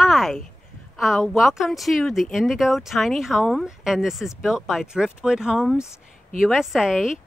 Hi, uh, welcome to the Indigo Tiny Home, and this is built by Driftwood Homes USA.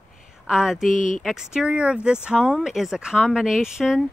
Uh, the exterior of this home is a combination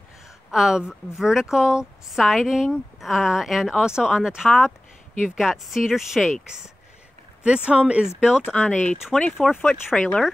of vertical siding uh, and also on the top you've got cedar shakes. This home is built on a 24 foot trailer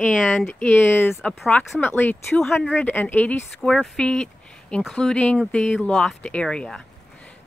and is approximately 280 square feet including the loft area.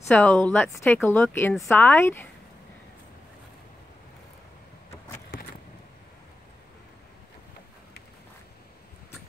So let's take a look inside.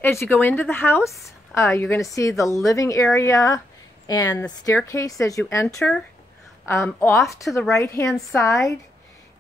As you go into the house, uh, you're going to see the living area and the staircase as you enter. Um, off to the right hand side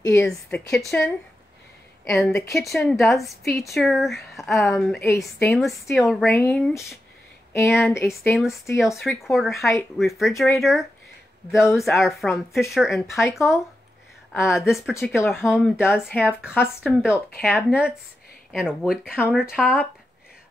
is the kitchen and the kitchen does feature um, a stainless steel range and a stainless steel three-quarter height refrigerator those are from Fisher and Paykel. Uh, this particular home does have custom built cabinets and a wood countertop.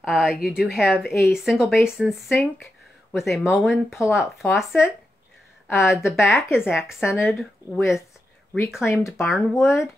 Uh, you do have a single basin sink with a Moen pull-out faucet. Uh, the back is accented with reclaimed barnwood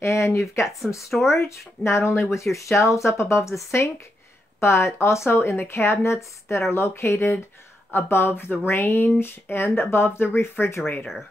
and you've got some storage not only with your shelves up above the sink but also in the cabinets that are located above the range and above the refrigerator.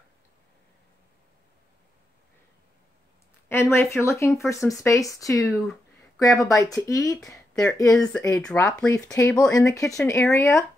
And if you're looking for some space to grab a bite to eat, there is a drop leaf table in the kitchen area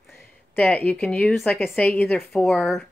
that you can use, like I say, either for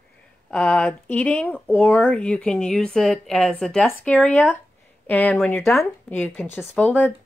uh, eating or you can use it as a desk area. And when you're done, you can just fold it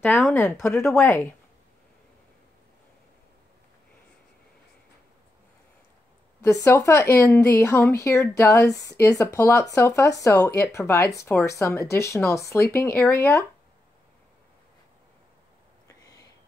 down and put it away. The sofa in the home here does is a pull-out sofa, so it provides for some additional sleeping area.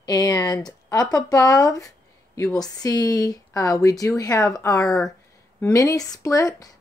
And up above, you will see uh, we do have our mini split,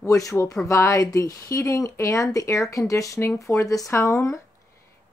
which will provide the heating and the air conditioning for this home.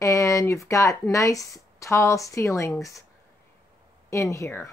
And you've got nice tall ceilings in here.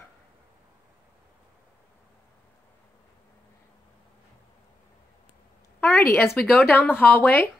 Alrighty, as we go down the hallway,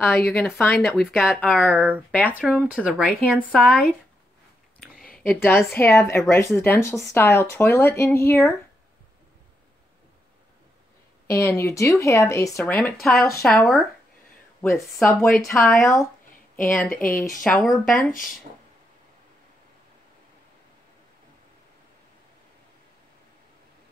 uh, you're going to find that we've got our bathroom to the right-hand side. It does have a residential style toilet in here. And you do have a ceramic tile shower with subway tile and a shower bench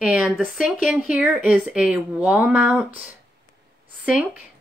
And the sink in here is a wall mount sink.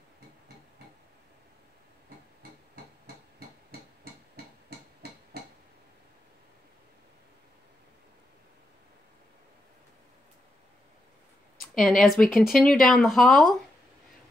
And as we continue down the hall,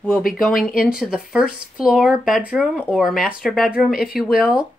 we'll be going into the first floor bedroom or master bedroom, if you will.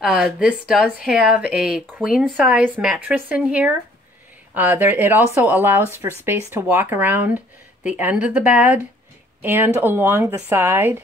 Uh, this does have a queen size mattress in here. Uh, there, it also allows for space to walk around the end of the bed and along the side.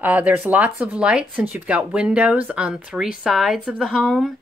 Uh, there's lots of light since you've got windows on three sides of the home.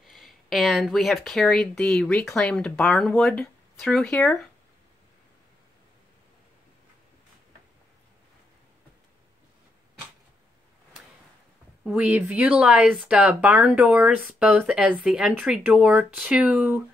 And we have carried the reclaimed barnwood through here. We've utilized uh, barn doors both as the entry door to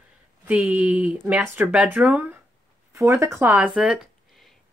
the master bedroom for the closet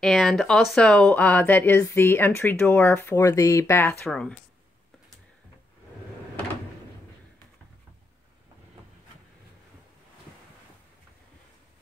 and also uh, that is the entry door for the bathroom.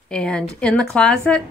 And in the closet,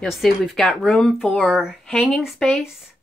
you'll see we've got room for hanging space.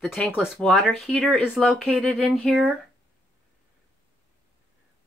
The tankless water heater is located in here.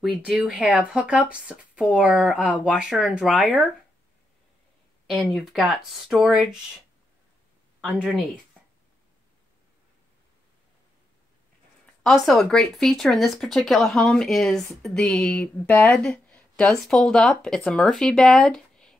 We do have hookups for uh, washer and dryer. And you've got storage underneath. Also, a great feature in this particular home is the bed does fold up. It's a Murphy bed,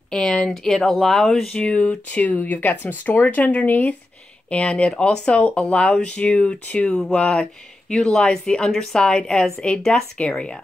and it allows you to, you've got some storage underneath, and it also allows you to uh, utilize the underside as a desk area.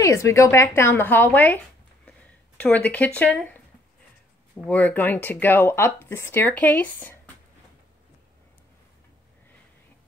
Okay, as we go back down the hallway toward the kitchen, we're going to go up the staircase.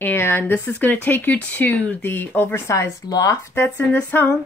And this is going to take you to the oversized loft that's in this home.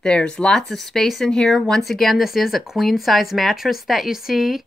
There's lots of space in here. Once again, this is a queen size mattress that you see.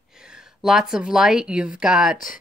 Lots of light. You've got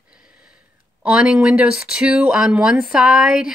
awning windows two on one side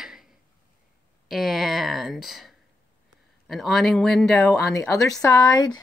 and an awning window on the other side.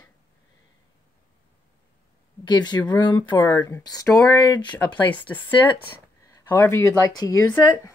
Gives you room for storage, a place to sit, however you'd like to use it.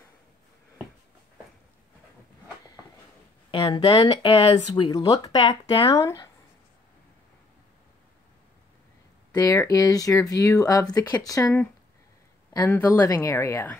And then as we look back down, there is your view of the kitchen and the living area.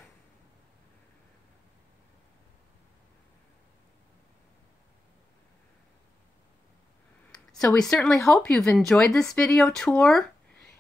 So we certainly hope you've enjoyed this video tour.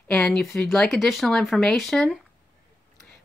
And if you'd like additional information,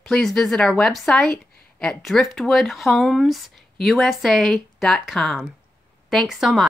please visit our website at driftwoodhomesusa.com. Thanks so much.